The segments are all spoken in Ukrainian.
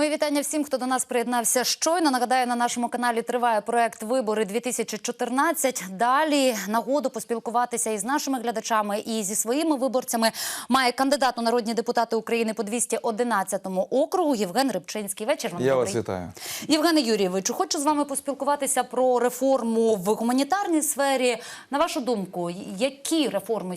Мої вітання всім, хто до нас приєднався щойно. Нагадаю, на нашому каналі триває проект Вибори 2014 Далі нагоду поспілкуватися із нашими глядачами і зі своїми виборцями має кандидат у народні депутати України по 211 округу Євген Рибчинський. Вечір вам Я добрий. вас вітаю. Євгене Юрійовичу, хочу з вами поспілкуватися про реформу в гуманітарній сфері. На вашу думку, які реформи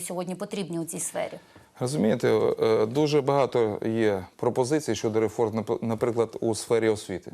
сьогодні потрібні у цій сфері? Розумієте, е, дуже багато є пропозицій щодо реформ, наприклад, у сфері освіти,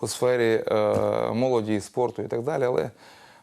у сфері е, молоді спорту і так далі. Але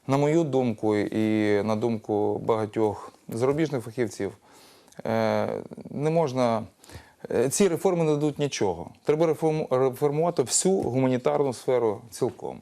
на мою думку і на думку багатьох зарубіжних фахівців, е, не можна. Ці реформи не дадуть нічого. Треба реформувати всю гуманітарну сферу цілком.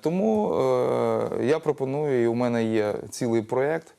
Тому я пропоную, і у мене є цілий проєкт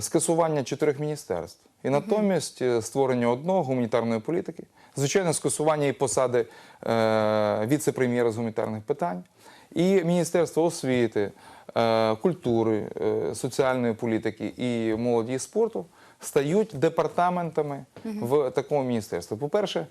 скасування чотирьох міністерств. І натомість е, створення одного гуманітарної політики, звичайно, скасування і посади е, віце-прем'єра з гуманітарних питань, і Міністерство освіти, е, культури, е, соціальної політики і молоді і спорту стають департаментами в такому міністерстві. По-перше,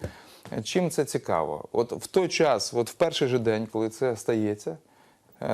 чим це цікаво? От в той час, от в перший же день, коли це стається, е,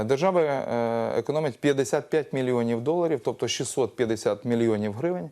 держава е, економить 55 мільйонів доларів, тобто 650 мільйонів гривень.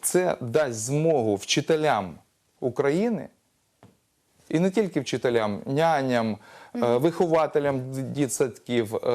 Це дасть змогу вчителям України і не тільки вчителям, няням, е, вихователям д- дитсадків, е,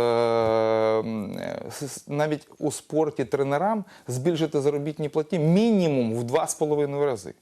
м, е, с- навіть у спорті тренерам збільшити заробітні платні мінімум в 2,5 рази.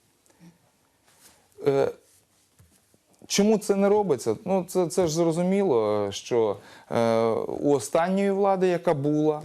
Е, Чому це не робиться? Ну, це, це ж зрозуміло, що е, у останньої влади, яка була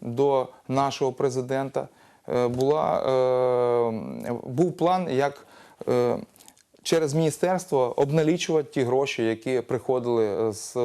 до нашого президента, е, була, е, був план, як е, через міністерство обналічувати ті гроші, які приходили з,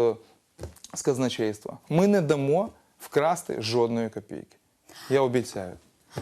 з казначейства. Ми не дамо вкрасти жодної копійки. Я обіцяю.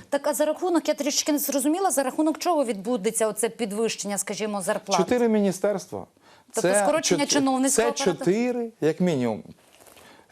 Так, а за рахунок, я трішки не зрозуміла, за рахунок чого відбудеться оце підвищення, скажімо, зарплат? Чотири міністерства. Тобто скорочення чот- чиновницького Це чотири, як мінімум,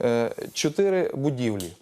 е, чотири будівлі.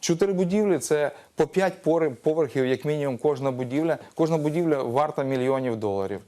Чотири будівлі це по п'ять поверхів, як мінімум, кожна будівля. Кожна будівля варта мільйонів доларів.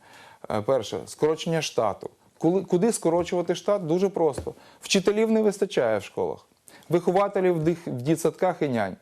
Е, Перше, скорочення штату. Куди скорочувати штат? Дуже просто. Вчителів не вистачає в школах, вихователів в дитсадках і нянь.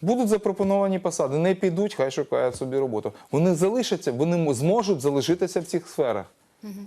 Будуть запропоновані посади, не підуть, хай шукають собі роботу. Вони залишаться, вони зможуть залишитися в цих сферах.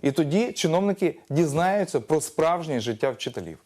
І тоді чиновники дізнаються про справжнє життя вчителів.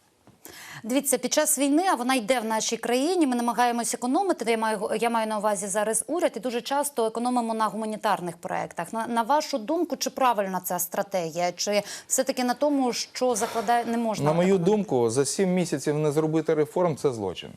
Дивіться, під час війни, а вона йде в нашій країні. Ми намагаємось економити. Я маю я маю на увазі зараз уряд, і дуже часто економимо на гуманітарних проєктах. На, на вашу думку, чи правильна ця стратегія? Чи все таки на тому, що закладає не можна На мою економити? думку, за сім місяців не зробити реформ це злочин.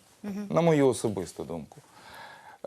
На мою особисту думку.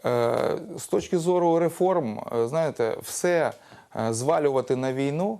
Е, З точки зору реформ, е, знаєте, все е, звалювати на війну,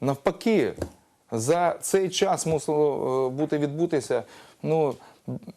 навпаки, за цей час мусило е, бути відбутися ну,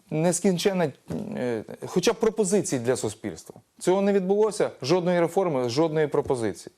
нескінченна, е, хоча б пропозиції для суспільства. Цього не відбулося, жодної реформи, жодної пропозиції.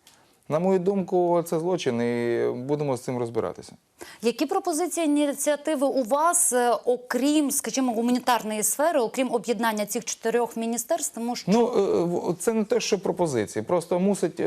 На мою думку, це злочин, і будемо з цим розбиратися. Які пропозиції ініціативи у вас, е, окрім, скажімо, гуманітарної сфери, окрім об'єднання цих чотирьох міністерств, тому що Ну, це не те, що пропозиції. Просто мусить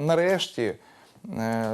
нарешті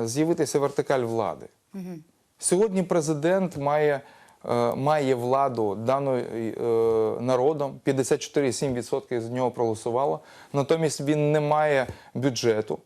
з'явитися вертикаль влади. Сьогодні президент має, е, має владу дану е, народом, 54,7% з нього проголосувало. Натомість він не має бюджету.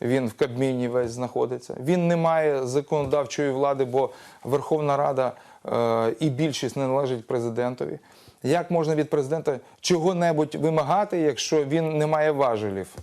Він в Кабміні весь знаходиться. Він не має законодавчої влади, бо Верховна Рада е, і більшість не належить президентові. Як можна від президента чого-небудь вимагати, якщо він не має важелів?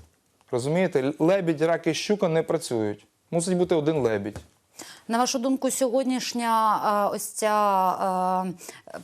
Розумієте, лебідь, рак і щука не працюють. Мусить бути один лебідь. На вашу думку, сьогоднішня ось ця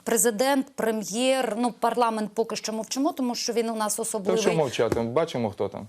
президент, прем'єр, ну парламент поки що мовчимо, тому що він у нас особливий. що мовчати? Бачимо, хто там.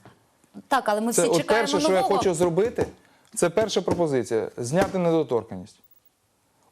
Так, але ми Це всі от чекаємо перше, що я хочу зробити, це перша пропозиція зняти недоторканність.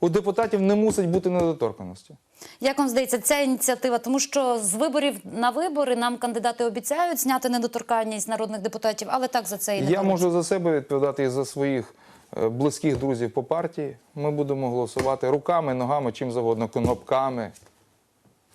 У депутатів не мусить бути недоторканності. Як вам здається, ця ініціатива, тому що з виборів на вибори нам кандидати обіцяють зняти недоторканність народних депутатів, але так за це і не Я можу за себе відповідати і за своїх близьких друзів по партії. Ми будемо голосувати руками, ногами, чим завгодно, кнопками.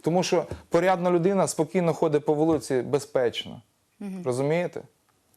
Тому що порядна людина спокійно ходить по вулиці безпечно. Розумієте?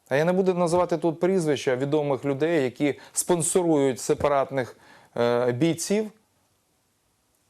А я не буду називати тут прізвища відомих людей, які спонсорують сепаратних е, бійців,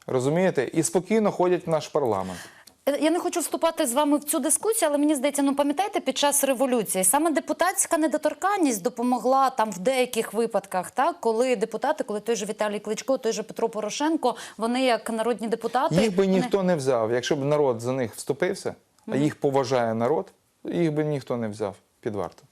розумієте, і спокійно ходять в наш парламент. Е, Я не хочу вступати з вами в цю дискусію, але мені здається, ну пам'ятаєте, під час революції саме депутатська недоторканність допомогла там в деяких випадках, так коли депутати, коли той же Віталій Кличко, той же Петро Порошенко, вони як народні депутати Їх би вони- ніхто не взяв. Якщо б народ за них вступився, а їх поважає народ, їх би ніхто не взяв під варту.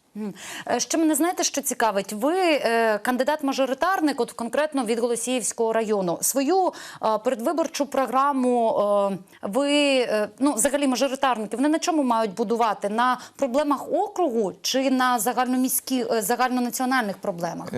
Ще мене знаєте, що цікавить? Ви е, кандидат-мажоритарник, от конкретно від Голосіївського району. Свою е, передвиборчу програму е, ви ну взагалі мажоритарники вони на чому мають будувати? На проблемах округу чи на загальноміські загальнонаціональних проблемах?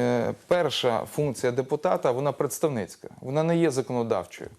Перша функція депутата вона представницька, вона не є законодавчою.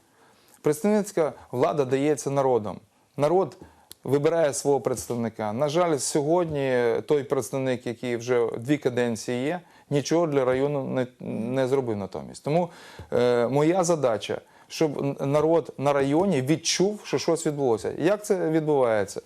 Представницька влада дається народом. Народ вибирає свого представника. На жаль, сьогодні той представник, який вже дві каденції є, нічого для району не, не зробив натомість. Тому е, моя задача, щоб народ на районі відчув, що щось відбулося. Як це відбувається?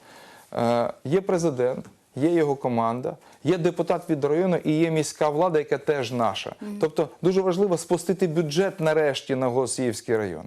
Е, є президент, є його команда, є депутат від району і є міська влада, яка теж наша. Тобто дуже важливо спустити бюджет нарешті на Голосіївський район.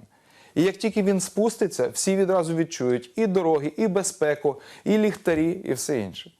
І як тільки він спуститься, всі відразу відчують і дороги, і безпеку, і ліхтарі, і все інше.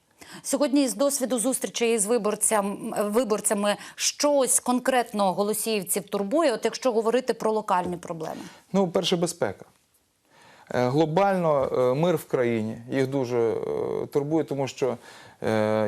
Сьогодні з досвіду зустрічей з виборцям, виборцями щось конкретно голосіївців турбує, от якщо говорити про локальні проблеми. Ну, перше, безпека. Е, Глобально е, мир в країні їх дуже е, турбує, тому що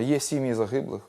є сім'ї загиблих,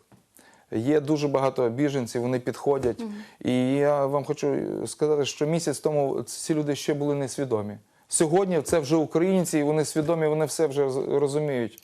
є дуже багато біженців, вони підходять. І я вам хочу сказати, що місяць тому ці люди ще були несвідомі. Сьогодні це вже українці, і вони свідомі, вони все вже розуміють.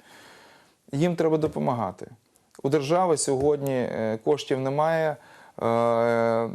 Їм треба допомагати. У держави сьогодні е, коштів немає. Е,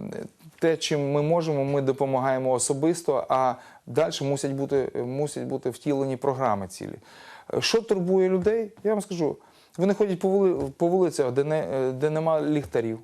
Те, чим ми можемо, ми допомагаємо особисто, а далі мусять бути, мусять бути втілені програми цілі. Е, Що турбує людей? Я вам скажу. Вони ходять по, вули, по вулицях, де, не, е, де нема ліхтарів.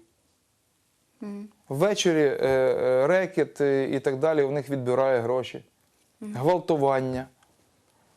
Ввечері е, е, рекет е, і так далі, у них відбирає гроші. Гвалтування.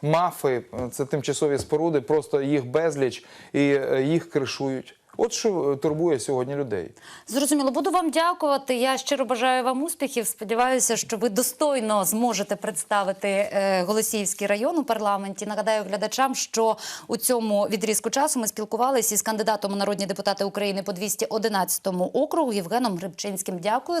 Мафи це тимчасові споруди, просто їх безліч і їх кришують. От що е, турбує сьогодні людей. Зрозуміло, буду вам дякувати. Я щиро бажаю вам успіхів. Сподіваюся, що ви достойно зможете представити е, Голосіївський район у парламенті. Нагадаю глядачам, що у цьому відрізку часу ми спілкувалися із кандидатом у народні депутати України по 211 округу Євгеном Грибчинським. Дякую,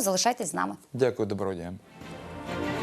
залишайтесь з нами. Дякую, доброго дня.